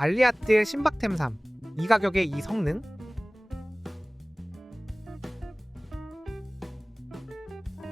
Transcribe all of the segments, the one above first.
알리아트 신박템 3. 이 가격에 이 성능?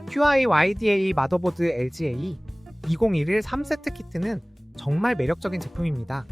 QI YDA 마더보드 LGA 2021 3세트 키트는 정말 매력적인 제품입니다.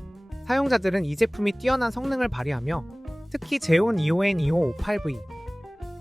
사용자들은 이 제품이 뛰어난 성능을 발휘하며 특히 제온 EON 2558V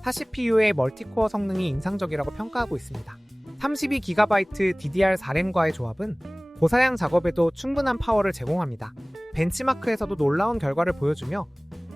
40PU의 멀티코어 성능이 인상적이라고 평가하고 있습니다. 32GB DDR4램과의 조합은 고사양 작업에도 충분한 파워를 제공합니다. 벤치마크에서도 놀라운 결과를 보여주며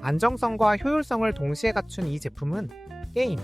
안정성과 효율성을 동시에 갖춘 이 제품은 게임,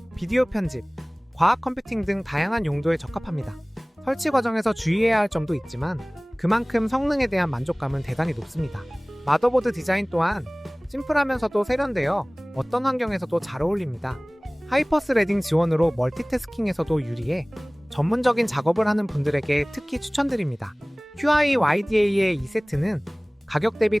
비디오 편집, 과학 컴퓨팅 등 다양한 용도에 적합합니다. 설치 과정에서 주의해야 할 점도 있지만 그만큼 성능에 대한 만족감은 대단히 높습니다. 마더보드 디자인 또한 심플하면서도 세련되어 어떤 환경에서도 잘 어울립니다. 하이퍼스 레딩 지원으로 멀티태스킹에서도 유리해 전문적인 작업을 하는 분들에게 특히 추천드립니다. QI YDA의 이 세트는 가격 대비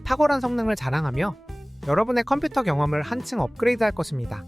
탁월한 성능을 자랑하며 여러분의 컴퓨터 경험을 한층 업그레이드할 것입니다.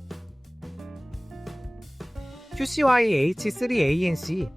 QCY H3ANC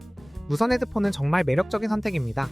무선 헤드폰은 정말 매력적인 선택입니다.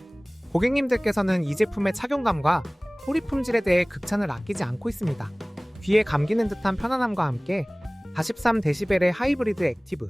고객님들께서는 이 제품의 착용감과 소리 품질에 대해 극찬을 아끼지 않고 있습니다. 귀에 감기는 듯한 편안함과 함께 43dB의 하이브리드 액티브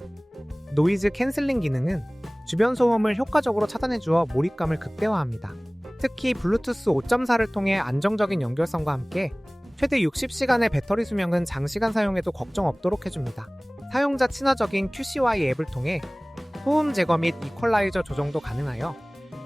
노이즈 캔슬링 기능은 주변 소음을 효과적으로 차단해 주어 몰입감을 극대화합니다. 특히 블루투스 5.4를 통해 안정적인 연결성과 함께 최대 60시간의 배터리 수명은 장시간 사용해도 걱정 없도록 해줍니다. 사용자 친화적인 QCY 앱을 통해 소음 제거 및 이퀄라이저 조정도 가능하여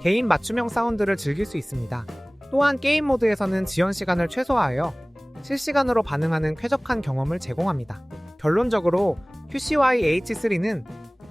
개인 맞춤형 사운드를 즐길 수 있습니다. 또한 게임 모드에서는 지연 시간을 최소화하여 실시간으로 반응하는 쾌적한 경험을 제공합니다. 결론적으로 QCY H3는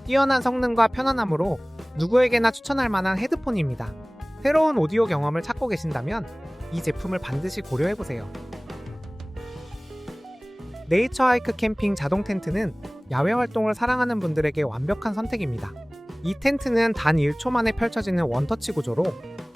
뛰어난 성능과 편안함으로 누구에게나 추천할 만한 헤드폰입니다. 새로운 오디오 경험을 찾고 계신다면 이 제품을 반드시 고려해보세요. 네이처 하이크 캠핑 자동 텐트는 야외 활동을 사랑하는 분들에게 완벽한 선택입니다. 이 텐트는 단 1초 만에 펼쳐지는 원터치 구조로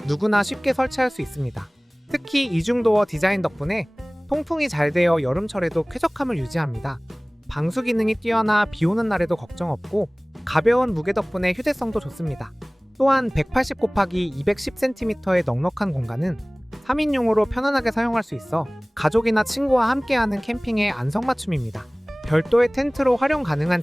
누구나 쉽게 설치할 수 있습니다. 특히 이중도어 디자인 덕분에 통풍이 잘 되어 여름철에도 쾌적함을 유지합니다. 방수 기능이 뛰어나 비 오는 날에도 걱정 없고 가벼운 무게 덕분에 휴대성도 좋습니다. 또한 180 곱하기 210cm의 넉넉한 공간은 3인용으로 편안하게 사용할 수 있어 가족이나 친구와 함께하는 캠핑의 안성맞춤입니다. 별도의 텐트로 활용 가능한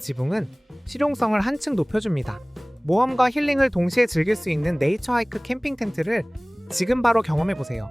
지붕은 실용성을 한층 높여줍니다. 모험과 힐링을 동시에 즐길 수 있는 네이처 하이크 캠핑 텐트를 지금 바로 경험해보세요.